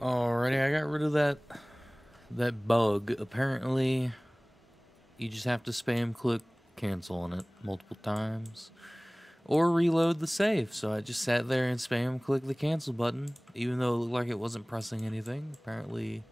Alrighty, I got rid of that that bug. Apparently, you just have to spam click cancel on it multiple times or reload the save. So I just sat there and spam click the cancel button, even though it looked like it wasn't pressing anything. Apparently,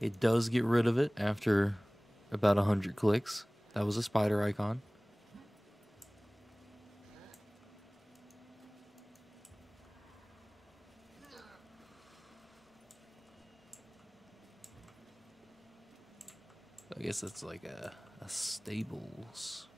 it does get rid of it after about 100 clicks. That was a spider icon. Guess it's like a, a stables.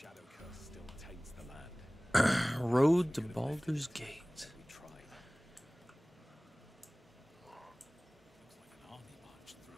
Shadow curse still taints the land. Road to Baldur's Gate. We tried. Looks like an army marched through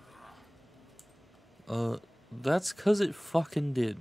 there. Uh, that's cause it fucking did.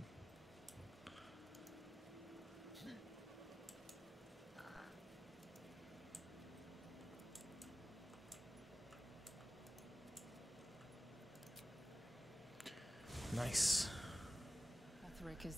Nice.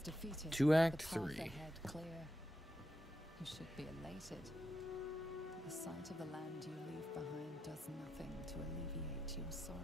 Defeated. To the Act Three. You should be elated. The sight of the land you leave behind does nothing to alleviate your sorrow.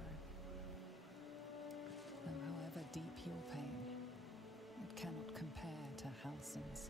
Though however deep your pain, it cannot compare to Halsin's.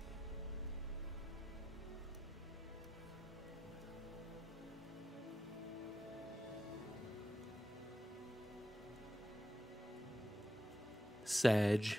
Sag.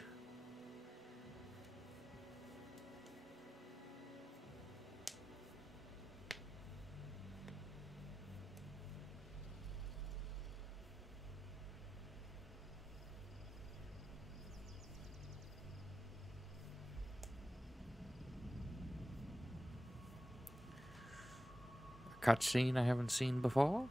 Cutscene I haven't seen before.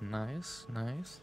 Nice, nice.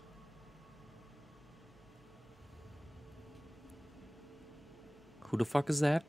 Who the fuck is that?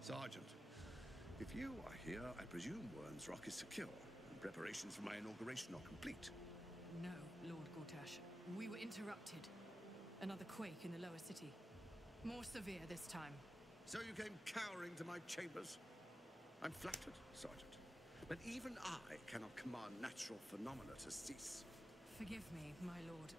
Sergeant, if you are here, I presume Wyrm's Rock is secure, and preparations for my inauguration are complete. No, Lord Gortash. We were interrupted. Another quake in the lower city. More severe this time. So you came cowering to my chambers? I'm flattered, Sergeant. But even I cannot command natural phenomena to cease. Forgive me, my lord.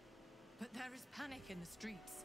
But there is panic in the streets.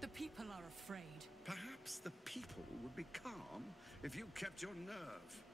The people are afraid. Perhaps the people would be calm if you kept your nerve.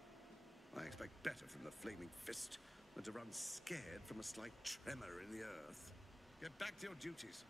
I expect better from the Flaming Fist than to run scared from a slight tremor in the earth. Get back to your duties.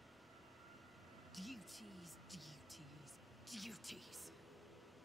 Duties, duties, duties.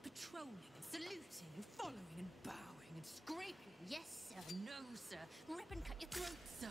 Patrolling and saluting and following and bowing and scraping. Yes, sir. No, sir. Rip and cut your throat, sir.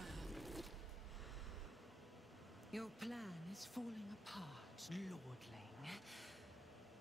Your plan is falling apart, Lordling.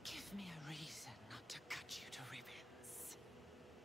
Give me a reason not to cut you to ribbons.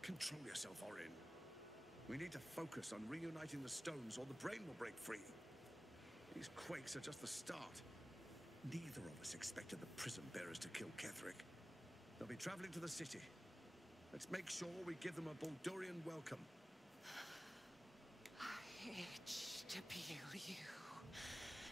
Control yourself, Orin. We need to focus on reuniting the stones or the brain will break free. These quakes are just the start. Neither of us expected the prison bearers to kill Ketheric. They'll be traveling to the city. Let's make sure we give them a Baldurian welcome. I itch to peel you,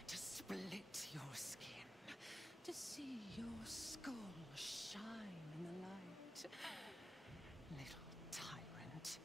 to split your skin, to see your skull shine in the light. Little tyrant.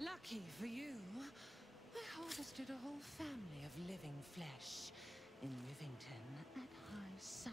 Lucky for you, I harvested a whole family of living flesh in Rivington at high sun.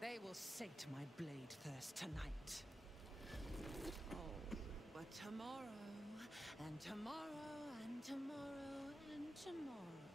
They will sate my blade thirst tonight. Oh, but tomorrow, and tomorrow, and tomorrow, and tomorrow,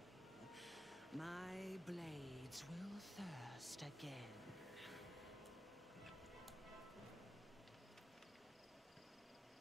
my blades will thirst again.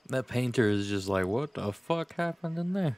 That painter is just like, what the fuck happened in there?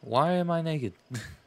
Why am I naked?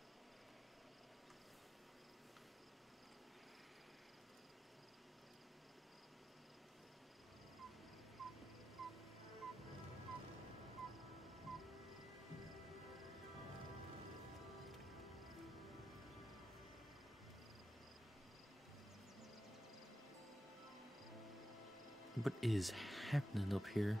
What is happening up here?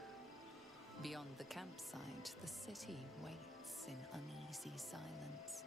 Beyond the campsite, the city waits in uneasy silence,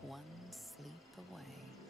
one sleep away.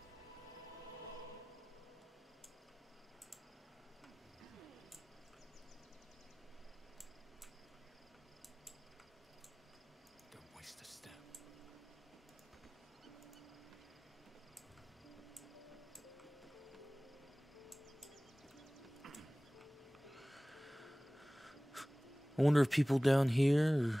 I wonder if people down here are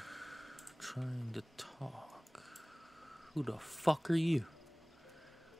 trying to talk. Who the fuck are you?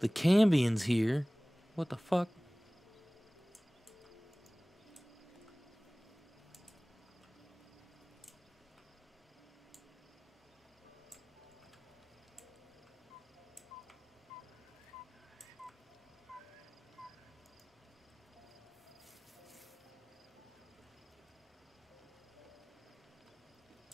The Cambian's here. What the fuck?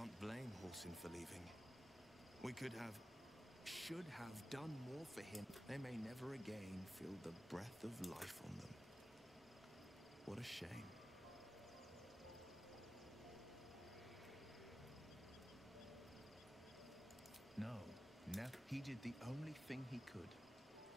Can't blame Halsin for leaving. We could have, should have done more for him. They may never again feel the breath of life on them. What a shame. No, never. He did the only thing he could.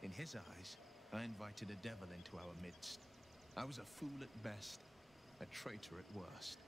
In his eyes, I invited a devil into our midst. I was a fool at best, a traitor at worst,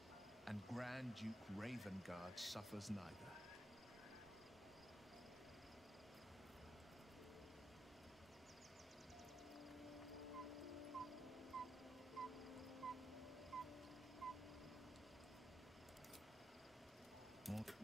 and Grand Duke Ravengard suffers neither.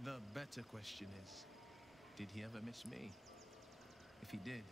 The better question is, did he ever miss me? If he did,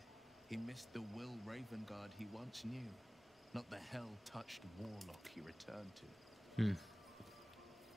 he missed the Will Ravengard he once knew, not the hell-touched warlock he returned to. Hmm.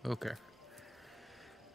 Okay.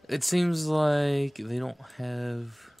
It seems like they don't have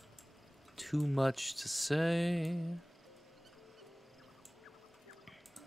too much to say.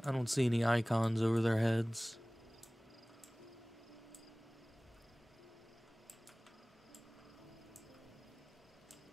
I don't see any icons over their heads.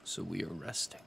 So we are resting.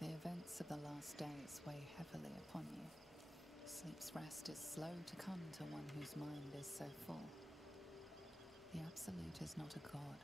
The events of the last days weigh heavily upon you. Sleep's rest is slow to come to one whose mind is so full. The Absolute is not a god,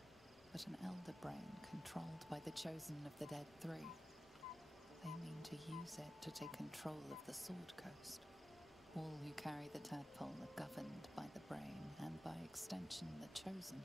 but an elder brain controlled by the chosen of the Dead Three. They mean to use it to take control of the Sword Coast. All who carry the tadpole are governed by the brain, and by extension, the chosen.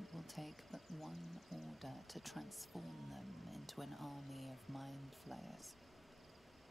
It will take but one order to transform them into an army of mind flayers.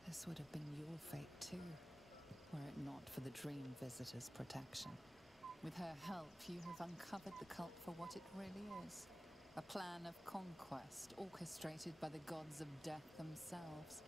This would have been your fate too, were it not for the Dream Visitor's protection. With her help, you have uncovered the cult for what it really is a plan of conquest orchestrated by the gods of death themselves.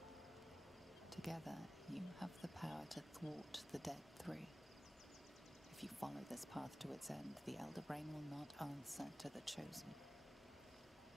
Together, you have the power to thwart the Dead Three. If you follow this path to its end, the Elder Brain will not answer to the Chosen.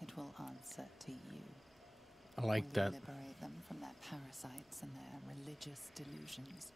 It will answer to you. I like Will that. liberate them from their parasites and their religious delusions?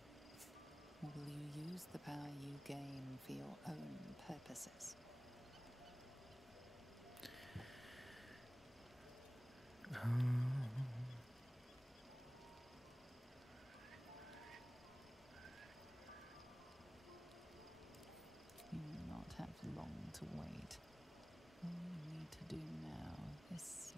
Or will you use the power you gain for your own purposes?